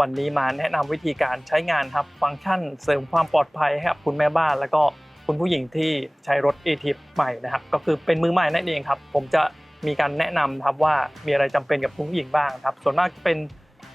วันนี้มาแนะนำวิธีการใช้งานครับฟังก์ชันเสริมความปลอดภัยให้กับคุณแม่บ้าน แล้วก็คุณผู้หญิงที่ใช้รถ e t i p ใหม่นะครับ ก็คือเป็นมือใหม่นั่นเองครับ ผมจะมีการแนะนำครับว่ามีอะไรจำเป็นกับคุณผู้หญิงบ้างครับ ส่วนมากจะเป็น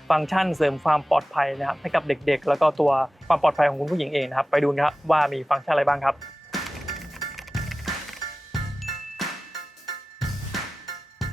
ฟังก์ชันเสริมความปลอดภัยนะครับให้กับเด็กๆ แล้วก็ตัวความปลอดภัยของคุณผู้หญิงเองนะครับ ไปดูนะครับว่ามีฟังก์ชันอะไรบ้างครับ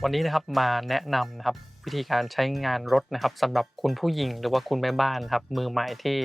วันนี้นะครับมาแนะนำนะครับ วิธีการใช้งานรถนะครับสำหรับคุณผู้หญิงหรือว่าคุณแม่บ้านครับมือใหม่ที่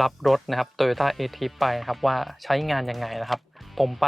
รับรถนะครับ Toyota a t ไปครับว่าใช้งานยังไงนะครับ ผมไป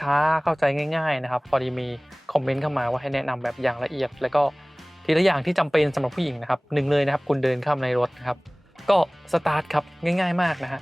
ช้าๆเข้าใจง่าย ๆนะครับ พอดีมีคอมเมนต์เข้ามาว่าให้แนะนำแบบอย่างละเอียด แล้วก็ทีละอย่างที่จำเป็นสำหรับผู้หญิงนะครับหนึ่งเลยนะครับ คุณเดินเข้ามในรถนะครับก็สตาร์ทครับง่าย ๆมากนะฮะ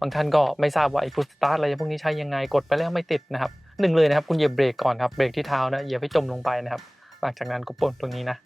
บางท่านก็ไม่ทราบว่าไอ้พุทสตาร์ทอะไรพวกนี้ใช้ยังไงกดไปแล้วไม่ติดนะครับหนึ่งเลยนะครับคุณเหยียบเบรกก่อนครับเบรกที่เท้านะอย่าไปจมลงไปนะครับหลังจากนั้นก็ปลดตรงนี้นะ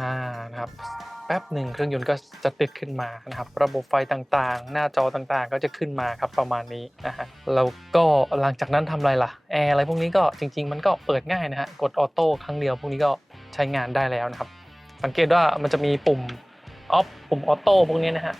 อ่านะครับแป๊บหนึ่งเครื่องยนต์ก็จะติดขึ้นมานะครับ ระบบไฟต่างๆ หน้าจอต่างๆ ก็จะขึ้นมาครับประมาณนี้นะฮะแล้วก็หลังจากนั้นทำอะไรล่ะแอร์อะไรพวกนี้ก็จริง ๆ มันก็เปิดง่ายนะฮะกดออโต้ครั้งเดียวพวกนี้ก็ใช้งานได้แล้วนะครับ สังเกตว่ามันจะมีปุ่มออฟปุ่มออโต้พวกนี้นะฮะ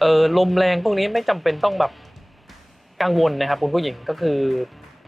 เออลมแรงพวกนี้ไม่จำเป็นต้องแบบกังวลนะครับคุณผู้หญิงก็คือ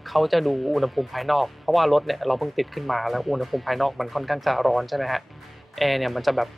เขาจะดูอุณหภูมิภายนอก เพราะว่ารถเนี่ยเราเพิ่งติดขึ้นมาแล้วอุณหภูมิภายนอกมันค่อนข้างจะร้อนใช่ไหมฮะแอร์เนี่ยมันจะแบบ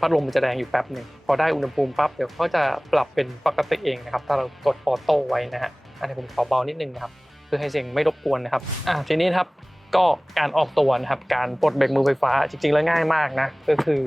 พัดลมมันจะแรงอยู่แป๊บหนึ่งพอได้อุณหภูมิปั๊บเดี๋ยวเขาจะปรับเป็นปกติเองนะครับถ้าเรากดออโต้ไว้นะฮะอันนี้ผมขอเบานิดนึงนะครับเพื่อให้เสียงไม่รบกวนนะครับอะทีนี้ครับก็การออกตัวนะครับการปลดเบรกมือไฟฟ้าจริงๆแล้วง่ายมากนะก็คือ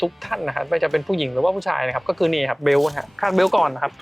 ทุกท่านนะครับไม่ว่าจะเป็นผู้หญิงหรือว่าผู้ชายนะครับก็คือนี่ครับเบลต์นะฮะคาดเบลต์ก่อนนะครับ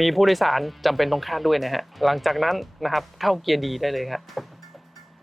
มีผู้โดยสารจำเป็นต้องคาดด้วยนะฮะหลังจากนั้นนะครับเข้าเกียร์ดีได้เลยครับ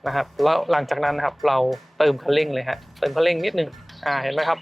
นะครับแล้วหลังจากนั้นนะครับเราเติมคันเร่งเลยฮะเติมคันเร่งนิดนึงอ่าเห็นไหมครับ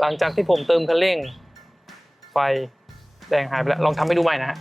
หลังจากที่ผมเติมคันเร่ง ไฟแดงหายไปแล้วลองทำให้ดูใหม่นะฮะ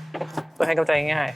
เพื่อให้เข้าใจง่าย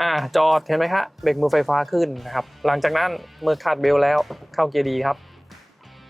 อ่าจอดเห็นไหมครับเบรกมือไฟฟ้าขึ้นนะครับ หลังจากนั้นเมื่อคาดเบลแล้วเข้าเกียร์ดีครับ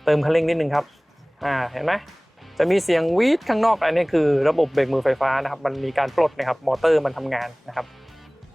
เติมคันเร่งนิดนึงครับอ่าเห็นไหม จะมีเสียงวีดข้างนอกอันนี้คือระบบเบรกมือไฟฟ้านะครับ มันมีการปลดนะครับ มอเตอร์มันทำงานนะครับ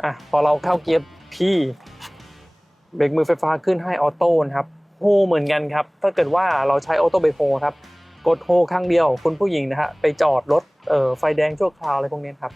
อะพอเราเข้าเกียร์พีเบรกมือไฟฟ้าขึ้นให้ออโต้นะครับโฮเหมือนกันครับ ถ้าเกิดว่าเราใช้ออโต้เบรกโฮครับ กดโฮครั้งเดียวคุณผู้หญิงนะฮะไปจอดรถเอ่อไฟแดงชั่วคราวอะไรพวกนี้ครับ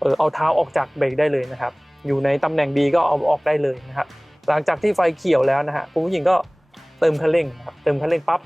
เออเอาเท้าออกจากเบรกได้เลยนะครับ อยู่ในตำแหน่ง B ก็เอาออกได้เลยนะครับหลังจากที่ไฟเขียวแล้วนะฮะคุณผู้หญิงก็เติมคันเร่งครับเติมคันเร่งปั๊บ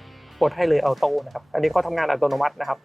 ดให้เลยออโต้นะครับ อันนี้เขาทำงานอัตโนมัตินะครับ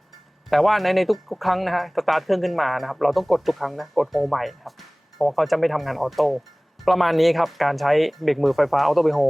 แต่ว่าในในทุกครั้งนะฮะสตาร์ทเครื่องขึ้นมานะครับ เราต้องกดทุกครั้งนะ กดโฮใหม่นะครับ เพราะว่าเขาจะไม่ทำงานออโต้ ประมาณนี้ครับ การใช้เบรกมือไฟฟ้าออโต้เบรกโฮ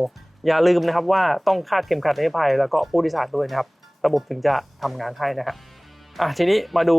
อย่าลืมนะครับว่าต้องคาดเข็มขัดนิรภัยแล้วก็ผู้โดยสารด้วยนะครับ ระบบถึงจะทำงานให้นะฮะอะทีนี้มาดู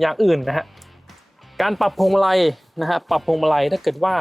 อย่างอื่นนะฮะ การปรับพวงมาลัยนะฮะ ปรับพวงมาลัยถ้าเกิดว่า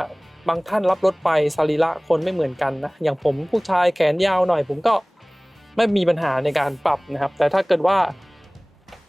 บางท่านรับรถไปสรีระคนไม่เหมือนกันนะ อย่างผมผู้ชายแขนยาวหน่อย ผมก็ ไม่มีปัญหาในการปรับนะครับ แต่ถ้าเกิดว่า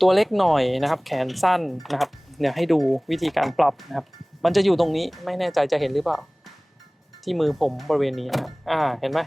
ตัวเล็กหน่อยนะครับ แขนสั้นนะครับเนี่ยให้ดูวิธีการปรับนะครับ มันจะอยู่ตรงนี้ไม่แน่ใจจะเห็นหรือเปล่า ที่มือผมบริเวณนี้นะครับอ่าเห็นไหม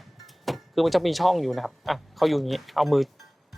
คือมันจะมีช่องอยู่นะครับอะเขาอยู่อย่างนี้เอามือ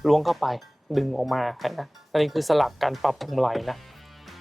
ล้วงเข้าไปดึงออกมาเห็นนะอันนี้คือสลับการปรับพวงมาลัยนะ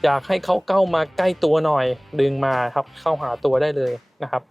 อยากให้เขาเข้ามาใกล้ตัวหน่อยดึงมาครับเข้าหาตัวได้เลยนะครับ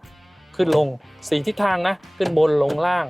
ขึ้นลงสีทิศทางนะ ขึ้นบนลงล่าง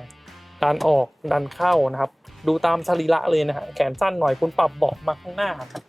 ดันออกดันเข้านะครับ ดูตามสรีระเลยนะฮะแขนสั้นหน่อยคุณปรับเบาะมาข้างหน้าครับ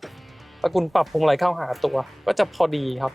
ถ้าคุณปรับพวงมาลัยเข้าหาตัว ก็จะพอดีครับ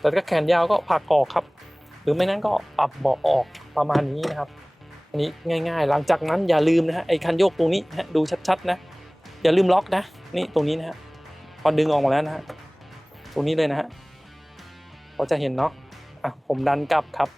แต่ถ้าแขนยาวก็ผักออกครับ หรือไม่นั้นก็ปรับเบาะออกประมาณนี้นะครับ อันนี้ง่ายๆ หลังจากนั้นอย่าลืมนะฮะไอ้คันโยกตรงนี้ฮะดูชัดๆนะอย่าลืมล็อกนะ นี่ตรงนี้นะฮะพอดึงออกมาแล้วนะฮะตรงนี้เลยนะฮะพอจะเห็นเนาะอะผมดันกลับครับ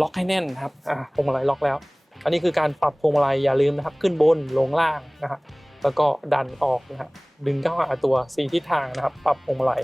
ล็อกให้แน่นครับอะพวงมาลัยล็อกแล้ว อันนี้คือการปรับพวงมาลัยอย่าลืมนะครับ ขึ้นบนลงล่างนะครับแล้วก็ดันออกนะครับดึงเข้าหาตัวสีทิศทางนะครับ ปรับพวงมาลัย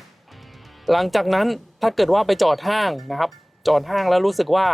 หลังจากนั้นถ้าเกิดว่าไปจอดห้างนะครับ จอดห้างแล้วรู้สึกว่า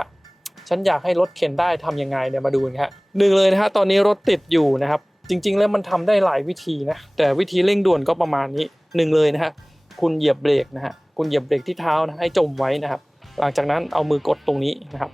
ฉันอยากให้รถเข็นได้ทำยังไงเนี่ยมาดูกันครับหนึ่งเลยนะฮะตอนนี้รถติดอยู่นะครับ จริง ๆ แล้วมันทำได้หลายวิธีนะแต่วิธีเร่งด่วนก็ประมาณนี้หนึ่งเลยนะฮะคุณเหยียบเบรกนะฮะคุณเหยียบเบรกที่เท้านะให้จมไว้นะครับ หลังจากนั้นเอามือกดตรงนี้นะครับ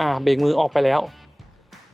อ่าเบรกมือออกไปแล้ว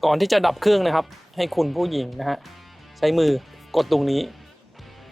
ก่อนที่จะดับเครื่องนะครับ ให้คุณผู้หญิงนะฮะใช้มือกดตรงนี้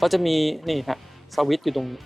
ก็จะมีนี่ฮะสวิตช์อยู่ตรงนี้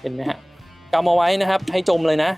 เห็นไหมฮะกำเอาไว้นะครับ ให้จมเลยนะ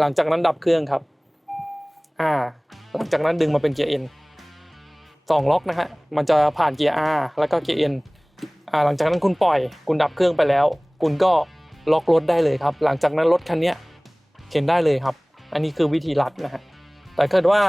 หลังจากนั้นดับเครื่องครับ อ่า หลังจากนั้นดึงมาเป็นเกียร์เอ็นสองล็อกนะฮะมันจะผ่านเกียร์ R แล้วก็เกียร์ N อ่าหลังจากนั้นคุณปล่อย คุณดับเครื่องไปแล้ว คุณก็ล็อกรถได้เลยครับ หลังจากนั้นรถคันนี้เข็นได้เลยครับ อันนี้คือวิธีรัดนะฮะแต่เกิดว่า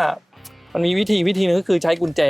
มันมีวิธีวิธีหนึงก็คือใช้กุญแจ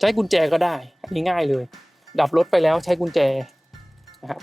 ใช้กุญแจก็ได้อันนี้ง่ายเลย ดับรถไปแล้วใช้กุญแจนะครับ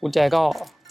กุญแจก็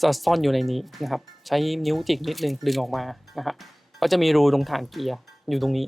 จะซ่อนอยู่ในนี้นะครับ ใช้นิ้วจิกนิดนึงดึงออกมานะครับก็จะมีรูตรงฐานเกียร์อยู่ตรงนี้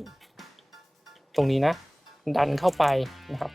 ตรงนี้นะ ดันเข้าไปนะครับ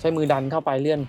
ใช้มือดันเข้าไปเลื่อน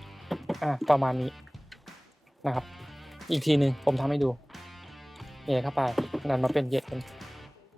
อ่าประมาณนี้นะครับ อีกทีหนึ่งผมทำให้ดูเหยเข้าไปดันมาเป็นเหยเป็น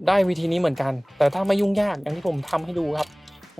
ได้วิธีนี้เหมือนกัน แต่ถ้าไม่ยุ่งยากอย่างที่ผมทำให้ดูครับ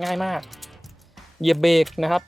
ง่ายมาก เหยียบเบรกนะครับ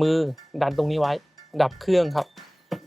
มือดันตรงนี้ไว้ ดับเครื่องครับ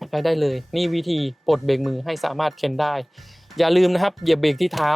ใช้ได้เลย นี่วิธีปลดเบรกมือให้สามารถเข็นได้ อย่าลืมนะครับ เหยียบเบรกที่เท้า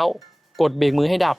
กดเบรกมือให้ดับ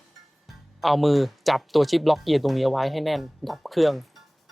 เอามือจับตัวชิปล็อกเกียร์ตรงนี้ไว้ให้แน่น ดับเครื่อง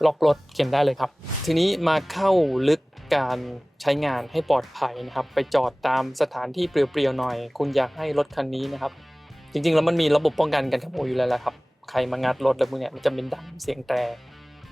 ล็อกรถเข็นได้เลยครับ ทีนี้มาเข้าลึกการใช้งานให้ปลอดภัยนะครับ ไปจอดตามสถานที่เปลี่ยวๆหน่อย คุณอยากให้รถคันนี้นะครับ จริงๆ แล้วมันมีระบบป้องกันการขโมยอยู่แล้วแหละครับ ใครมางัดรถแล้วพวกเนี้ยมันจะเป็นดังเสียงแตร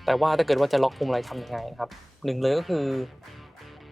แต่ว่าถ้าเกิดว่าจะล็อกพวงมาลัยทำยังไงนะครับหนึ่งเลยก็คือ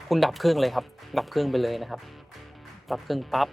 คุณดับเครื่องเลยครับ ดับเครื่องไปเลยนะครับ ดับเครื่องปั๊บ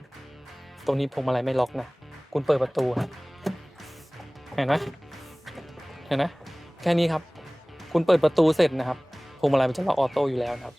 ตรงนี้พวงมาลัยไม่ล็อกนะคุณเปิดประตูเห็นไหมเห็นไหมแค่นี้ครับ คุณเปิดประตูเสร็จนะครับพวงมาลัยมันจะล็อกออโต้อยู่แล้วนะครับ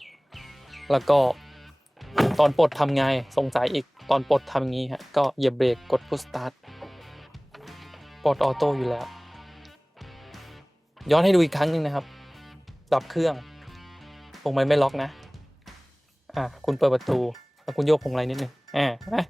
แล้วก็ตอนปลดทำไงสงสัยอีก ตอนปลดทำอย่างนี้ฮะก็เหยียบเบรกกดพุชสตาร์ทปลดออโต้อยู่แล้ว ย้อนให้ดูอีกครั้งหนึ่งนะครับ ดับเครื่องพวงมาลัยไม่ล็อกนะอ่าคุณเปิดประตูแล้วคุณโยกพวงมาลัยนิดนึงอ่านะ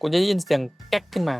คุณจะได้ยินเสียงแก๊กขึ้นมา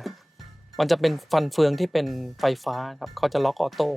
มันจะเป็นฟันเฟืองที่เป็นไฟฟ้าครับเขาจะล็อกออโต้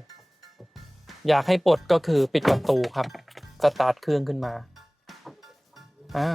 อยากให้ปลดก็คือปิดประตูครับสตาร์ทเครื่องขึ้นมาอ่า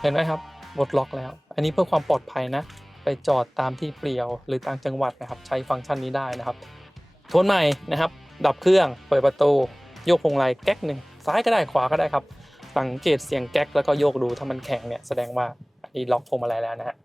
เห็นไหมครับปลดล็อกแล้ว อันนี้เพื่อความปลอดภัยนะ ไปจอดตามที่เปลี่ยวหรือต่างจังหวัดนะครับใช้ฟังก์ชันนี้ได้นะครับ ทวนใหม่นะครับ ดับเครื่องเปิดประตูโยกพวงมาลัยแก๊กหนึ่งซ้ายก็ได้ขวาก็ได้ครับ สังเกตเสียงแก๊กแล้วก็โยกดูถ้ามันแข็งเนี่ยแสดงว่าอันนี้ล็อกพวงมาลัยแล้วนะฮะ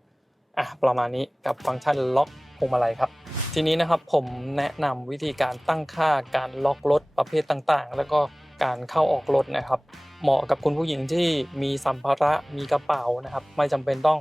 อะประมาณนี้กับฟังก์ชันล็อกพวงมาลัยครับ ทีนี้นะครับผมแนะนำวิธีการตั้งค่าการล็อกรถประเภทต่างๆ แล้วก็การเข้าออกรถนะครับ เหมาะกับคุณผู้หญิงที่มีสัมภาระมีกระเป๋านะครับ ไม่จำเป็นต้อง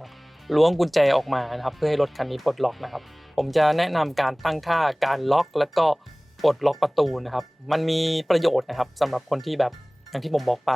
ล้วงกุญแจออกมานะครับเพื่อให้รถคันนี้ปลดล็อกนะครับ ผมจะแนะนำการตั้งค่าการล็อก แล้วก็ปลดล็อกประตูนะครับ มันมีประโยชน์นะครับสำหรับคนที่แบบอย่างที่ผมบอกไป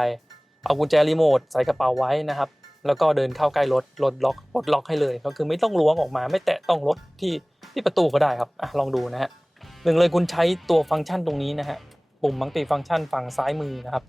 เอากุญแจรีโมทใส่กระเป๋าไว้นะครับ แล้วก็เดินเข้าใกล้รถรถล็อกปลดล็อกให้เลย ก็คือไม่ต้องล้วงออกมา ไม่แตะต้องรถที่ที่ประตูก็ได้ครับอลองดูนะฮะหนึ่งเลยคุณใช้ตัวฟังก์ชันตรงนี้นะฮะปุ่มมัลติฟังก์ชันฝั่งซ้ายมือนะครับ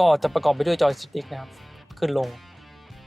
ก็จะประกอบไปด้วยจอยสติ๊กนะครับ ขึ้นลง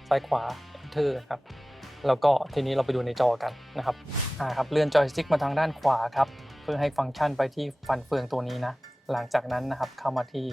ซ้ายขวา enter นะครับ แล้วก็ทีนี้เราไปดูในจอกันนะครับอ่าครับเลื่อนจอยสติ๊กมาทางด้านขวาครับเพื่อให้ฟังก์ชันไปที่ฟันเฟืองตัวนี้นะ หลังจากนั้นนะครับเข้ามาที่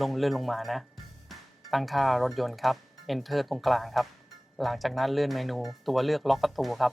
ลงเลื่อนลงมานะ ตั้งค่ารถยนต์ครับ enter ตรงกลางครับ หลังจากนั้นเลื่อนเมนูตัวเลือกล็อกประตูครับ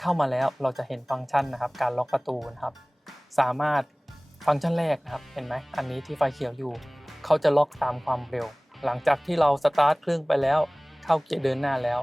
เข้ามาแล้วเราจะเห็นฟังก์ชันนะครับ การล็อกประตูนะครับ สามารถฟังก์ชันแรกนะครับเห็นไหมอันนี้ที่ไฟเขียวอยู่เขาจะล็อกตามความเร็ว หลังจากที่เราสตาร์ทเครื่องไปแล้ว เข้าเกียร์เดินหน้าแล้ว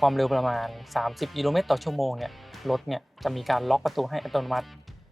ความเร็วประมาณ 30 กิโลเมตรต่อชั่วโมงเนี่ยรถเนี่ยจะมีการล็อกประตูให้อัตโนมัติ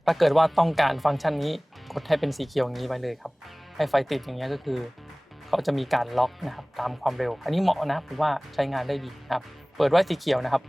ถ้าเกิดว่าต้องการฟังก์ชันนี้กดให้เป็นสีเขียวอย่างนี้ไว้เลยครับ ให้ไฟติดอย่างเงี้ก็คือ เขาจะมีการล็อกนะครับตามความเร็ว อันนี้เหมาะนะผมว่าใช้งานได้ดีนะครับ เปิดไว้สีเขียวนะครับ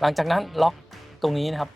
หลังจากนั้นล็อกตรงนี้นะครับ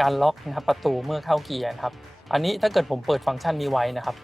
การล็อกนะครับประตูเมื่อเข้าเกียร์นะครับ อันนี้ถ้าเกิดผมเปิดฟังก์ชันนี้ไว้นะครับ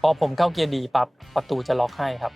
พอผมเข้าเกียร์ดีปั๊บประตูจะล็อกให้ครับ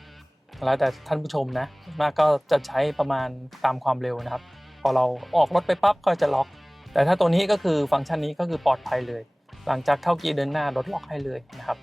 แล้วแต่ท่านผู้ชมนะมากก็จะใช้ประมาณตามความเร็วนะครับ พอเราออกรถไปปั๊บก็จะล็อก แต่ถ้าตัวนี้ก็คือฟังก์ชันนี้ก็คือปลอดภัยเลย หลังจากเข้าเกียร์เดินหน้ารถล็อกให้เลยนะครับ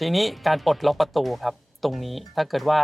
ทีนี้การปลดล็อกประตูครับ ตรงนี้ถ้าเกิดว่า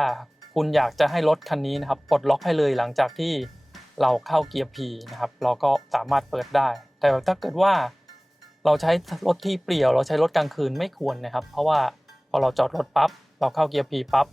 คุณอยากจะให้รถคันนี้นะครับปลดล็อกให้เลยหลังจากที่เราเข้าเกียร์ P นะครับ เราก็สามารถเปิดได้ แต่ถ้าเกิดว่าเราใช้รถที่เปลี่ยว เราใช้รถกลางคืนไม่ควรนะครับ เพราะว่าพอเราจอดรถปั๊บเราเข้าเกียร์ P ปั๊บ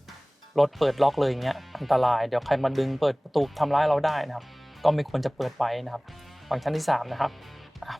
รถเปิดล็อกเลยอย่างเงี้ยอันตรายเดี๋ยวใครมาดึงเปิดประตูทำร้ายเราได้นะครับ ก็ไม่ควรจะเปิดไว้นะครับฟังก์ชันที่ 3 นะครับ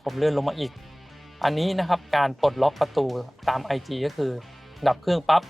ผมเลื่อนลงมาอีก อันนี้นะครับการปลดล็อกประตูตาม IG ก็คือ ดับเครื่องปั๊บ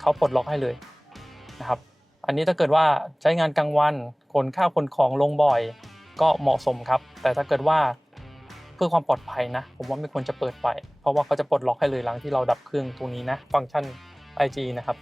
เขาปลดล็อกให้เลยนะครับ อันนี้ถ้าเกิดว่าใช้งานกลางวันขนข้าวขนของลงบ่อย ก็เหมาะสมครับ แต่ถ้าเกิดว่าเพื่อความปลอดภัยนะ ผมว่าไม่ควรจะเปิดไฟเพราะว่าเขาจะปลดล็อกให้เลยหลังที่เราดับเครื่องตรงนี้นะ ฟังก์ชัน IG นะครับ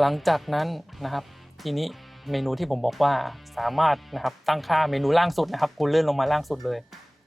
หลังจากนั้นนะครับทีนี้เมนูที่ผมบอกว่าสามารถนะครับตั้งค่าเมนูล่างสุดนะครับ คุณเลื่อนลงมาล่างสุดเลย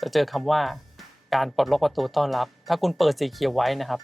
จะเจอคำว่าการปลดล็อกประตูต้อนรับ ถ้าคุณเปิดสีเขียวไว้นะครับ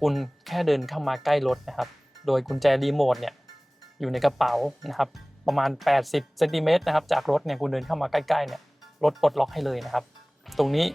คุณแค่เดินเข้ามาใกล้รถนะครับ โดยกุญแจรีโมทเนี่ยอยู่ในกระเป๋านะครับ ประมาณ 80เซนติเมตรนะครับจากรถเนี่ยคุณเดินเข้ามาใกล้ๆเนี่ยรถปลดล็อกให้เลยนะครับ ตรงนี้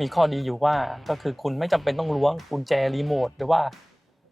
มีข้อดีอยู่ว่าก็คือคุณไม่จำเป็นต้องล้วงกุญแจรีโมทหรือว่า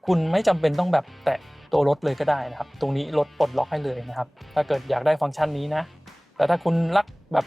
คุณไม่จำเป็นต้องแบบแตะ ตัวรถเลยก็ได้นะครับ ตรงนี้รถปลดล็อกให้เลยนะครับ ถ้าเกิดอยากได้ฟังก์ชันนี้นะ แต่ถ้าคุณรักแบบ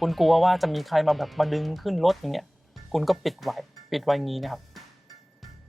คุณกลัวว่าจะมีใครมาแบบมาดึงขึ้นรถอย่างเงี้ย คุณก็ปิดไว้ปิดไว้งี้นะครับ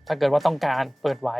ถ้าเกิดว่าต้องการเปิดไว้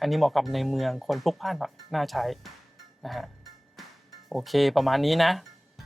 อันนี้เหมาะกับในเมืองคนพลุกพล่านหน่อยน่าใช้นะฮะโอเคประมาณนี้นะ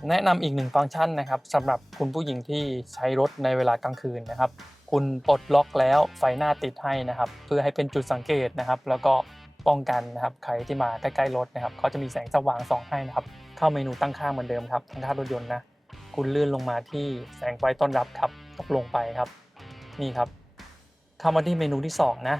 แนะนำอีกหนึ่งฟังก์ชันนะครับสำหรับคุณผู้หญิงที่ใช้รถในเวลากลางคืนนะครับ คุณปลดล็อกแล้วไฟหน้าติดให้นะครับ เพื่อให้เป็นจุดสังเกตนะครับ แล้วก็ ป้องกันนะครับใครที่มาใกล้ๆรถนะครับเขาจะมีแสงสว่างส่องให้นะครับเข้าเมนูตั้งค่าเหมือนเดิมครับตั้งค่ารถยนต์นะคุณเลื่อนลงมาที่แสงไฟต้อนรับครับตกลงไปครับ นี่ครับ เข้ามาที่เมนูที่สองนะ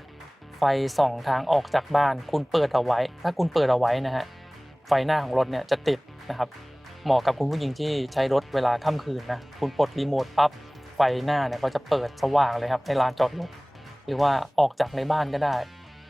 ไฟส่องทางออกจากบ้าน คุณเปิดเอาไว้ ถ้าคุณเปิดเอาไว้นะฮะไฟหน้าของรถเนี่ยจะติดนะครับเหมาะกับคุณผู้หญิงที่ใช้รถเวลาค่ำคืนนะคุณปลดรีโมทปั๊บไฟหน้าเนี่ยก็จะเปิดสว่างเลยครับในลานจอดรถหรือว่าออกจากในบ้านก็ได้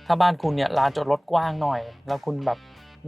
ถ้าบ้านคุณเนี่ยลานจอดรถกว้างหน่อย แล้วคุณแบบ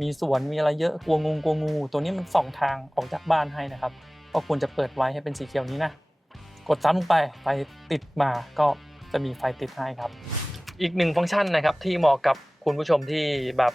มีสวนมีอะไรเยอะกลัวงูกลัวงู ตัวนี้มันส่องทางออกจากบ้านให้นะครับก็ควรจะเปิดไว้ให้เป็นสีเขียวนี้นะกดซ้ำลงไปไฟติดมาก็จะมีไฟติดให้ครับ อีกหนึ่งฟังก์ชันนะครับที่เหมาะกับคุณผู้ชมที่แบบ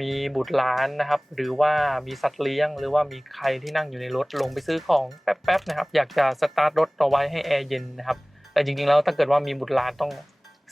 มีบุตรหลานนะครับ หรือว่ามีสัตว์เลี้ยง หรือว่ามีใครที่นั่งอยู่ในรถลงไปซื้อของแป๊บๆนะครับ อยากจะสตาร์ทรถเอาไว้ให้แอร์เย็นนะครับ แต่จริงๆแล้วถ้าเกิดว่ามีบุตรหลานต้อง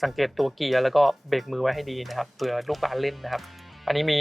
สังเกตตัวเกียร์แล้วก็เบรกมือไว้ให้ดีนะครับเผื่อลูกหลานเล่นนะครับ อันนี้มี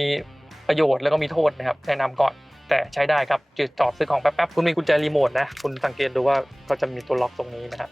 ประโยชน์แล้วก็มีโทษนะครับแนะนำก่อนแต่ใช้ได้ครับจุดจอดซื้อของแป๊บๆคุณมีกุญแจรีโมทนะคุณสังเกตดูว่าก็จะมีตัวล็อกตรงนี้นะครับ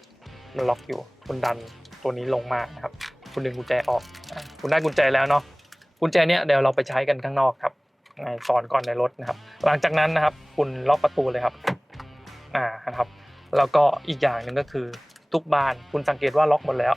มันล็อกอยู่คุณดันตัวนี้ลงมานะครับ คุณดึงกุญแจออก คุณได้กุญแจแล้วเนาะกุญแจเนี้ยเดี๋ยวเราไปใช้กันข้างนอกครับสอนก่อนในรถนะครับ หลังจากนั้นนะครับ คุณล็อกประตูเลยครับอ่านะครับ แล้วก็อีกอย่างหนึ่งก็คือทุกบานคุณสังเกตว่าล็อกหมดแล้ว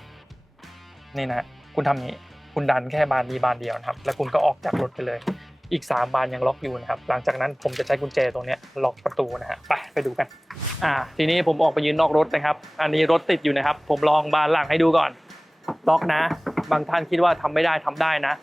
นี่นะคุณทำอย่านี้คุณดันแค่บานนี้บานเดียวนะครับ แล้วคุณก็ออกจากรถไปเลย อีก 3 บานยังล็อกอยู่นะครับ หลังจากนั้นผมจะใช้กุญแจตรงนี้ล็อกประตูนะฮะไปไปดูกัน อ่า ทีนี้ผมออกไปยืนนอกรถนะครับ อันนี้รถติดอยู่นะครับ ผมลองบานหลังให้ดูก่อนล็อกนะ บางท่านคิดว่าทำไม่ได้ทำได้นะ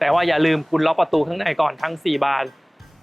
แต่ว่าอย่าลืมคุณล็อกประตูข้างในก่อนทั้ง 4 บาน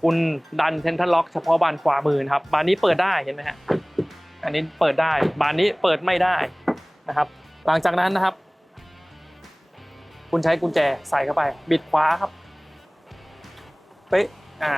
คุณดันเซนทัลล็อกเฉพาะบานขวามือครับ บานนี้เปิดได้เห็นไหมฮะ อันนี้เปิดได้ บานนี้เปิดไม่ได้นะครับ หลังจากนั้นนะครับ คุณใช้กุญแจใส่เข้าไป บิดขวาครับเป๊ะอ่า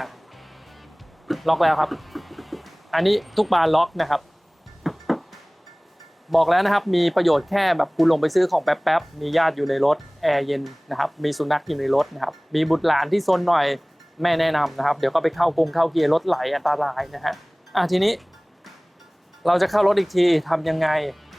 ล็อกแล้วครับ อันนี้ทุกบานล็อกนะครับ บอกแล้วนะครับ มีประโยชน์แค่แบบคุณลงไปซื้อของแป๊บๆมีญาติอยู่ในรถแอร์เย็นนะครับ มีสุนัขอยู่ในรถนะครับ มีบุตรหลานที่ซนหน่อยแม่แนะนำนะครับ เดี๋ยวก็ไปเข้ากงเข้าเกียร์รถไหลอันตรายนะฮะอะทีนี้ เราจะเข้ารถอีกทีทำยังไง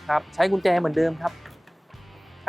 ครับ ใช้กุญแจเหมือนเดิมครับ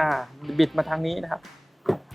อ่า บิดมาทางนี้นะครับ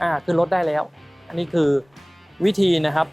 อ่าขึ้นรถได้แล้ว อันนี้คือวิธีนะครับ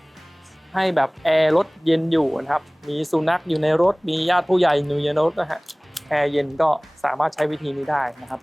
ให้แบบแอร์รถเย็นอยู่นะครับ มีสุนัขอยู่ในรถ มีญาติผู้ใหญ่อยู่ในรถนะฮะแอร์เย็นก็สามารถใช้วิธีนี้ได้นะครับ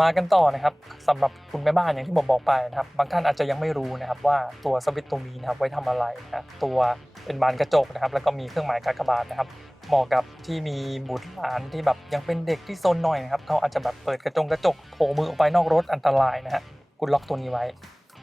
มากันต่อนะครับสำหรับคุณแม่บ้านอย่างที่ผมบอกไปนะครับ บางท่านอาจจะยังไม่รู้นะครับว่าตัวสวิตตรงนี้นะครับไว้ทำอะไรนะครับตัวเป็นบานกระจกนะครับ แล้วก็มีเครื่องหมายกากบาทนะครับเหมาะกับที่มีบุตรหลานที่แบบยังเป็นเด็กที่ซนหน่อยนะครับเขาอาจจะแบบเปิดกระจงกระจกโผล่มือออกไปนอกรถอันตรายนะฮะ คุณล็อกตัวนี้ไว้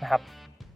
นะครับ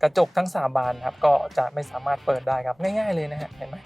กระจกทั้งสามบานครับก็จะไม่สามารถเปิดได้ครับง่ายๆเลยนะฮะเห็นไหม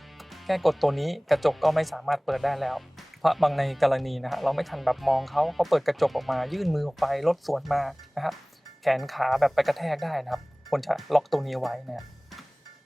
แค่กดตัวนี้กระจกก็ไม่สามารถเปิดได้แล้ว เพราะบางในกรณีนะฮะเราไม่ทันแบบมองเขาเขาเปิดกระจกออกมา ยื่นมือออกไปรถสวนมานะฮะแขนขาแบบไปกระแทกได้นะครับควรจะล็อกตัวนี้ไว้นะฮะ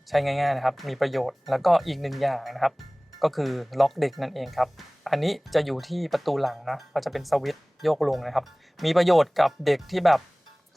ใช้ง่ายๆนะครับ มีประโยชน์แล้วก็อีกหนึ่งอย่างนะครับ ก็คือล็อกเด็กนั่นเองครับอันนี้จะอยู่ที่ประตูหลังนะก็จะเป็นสวิตช์โยกลงนะครับ มีประโยชน์กับเด็กที่แบบ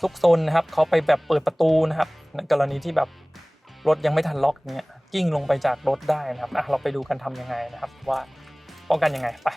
ซุกซนนะครับเขาไปแบบเปิดประตูนะครับในกรณีที่แบบรถยังไม่ทันล็อกเนี้ยกิ้งลงไปจากรถได้นะครับอะเราไปดูกันทำยังไงนะครับว่าป้องกันยังไงไป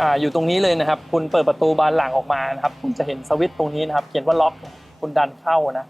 อ่าอยู่ตรงนี้เลยนะครับ คุณเปิดประตูบานหลังออกมานะครับคุณจะเห็นสวิตช์ตรงนี้นะครับ เขียนว่าล็อกคุณดันเข้านะ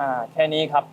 อ่าแค่นี้ครับ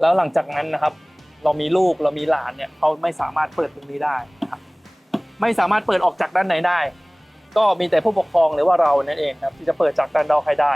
แล้วหลังจากนั้นนะครับ เรามีลูกเรามีหลานเนี่ยเขาไม่สามารถเปิดตรงนี้ได้นะครับไม่สามารถเปิดออกจากด้านไหนได้ ก็มีแต่ผู้ปกครองหรือว่าเรานั่นเองครับที่จะเปิดจากดันดอกให้ได้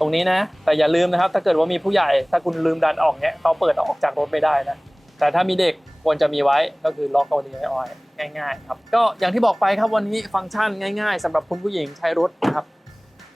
ตรงนี้นะ แต่อย่าลืมนะครับ ถ้าเกิดว่ามีผู้ใหญ่ ถ้าคุณลืมดันออกเนี้ยเขาเปิดออกจากรถไม่ได้นะ แต่ถ้ามีเด็กควรจะมีไว้ก็คือล็อกเอาดีไออยง่ายๆครับก็อย่างที่บอกไปครับวันนี้ฟังก์ชันง่าย ๆสำหรับคุณผู้หญิงใช้รถนะครับ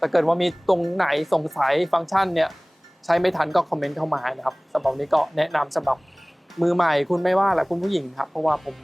ถ้าเกิดว่ามีตรงไหนสงสัยฟังก์ชันเนี่ยใช้ไม่ทันก็คอมเมนต์เข้ามานะครับสำหรับนี้ก็แนะนำสำหรับมือใหม่คุณไม่ว่าแหละคุณผู้หญิงครับเพราะว่าผม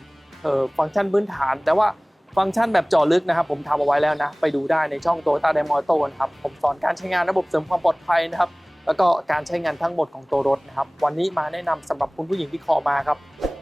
เออฟังก์ชันพื้นฐาน แต่ว่า ฟังก์ชันแบบเจาะลึกนะครับผมทำเอาไว้แล้วนะ ไปดูได้ในช่องโตตาไดมอโตนะครับ ผมสอนการใช้งานระบบเสริมความปลอดภัยนะครับ แล้วก็การใช้งานทั้งหมดของตัวรถนะครับ วันนี้มาแนะนำสำหรับคุณผู้หญิงที่ขอมาครับ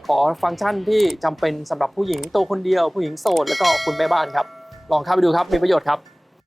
ขอฟังก์ชันที่จำเป็นสำหรับผู้หญิงตัวคนเดียว ผู้หญิงโสดแล้วก็คุณแม่บ้านครับ ลองเข้าไปดูครับมีประโยชน์ครับ